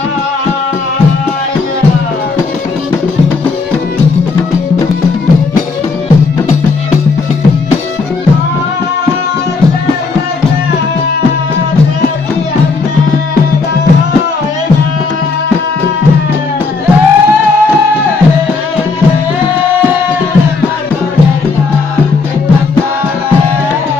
ಆ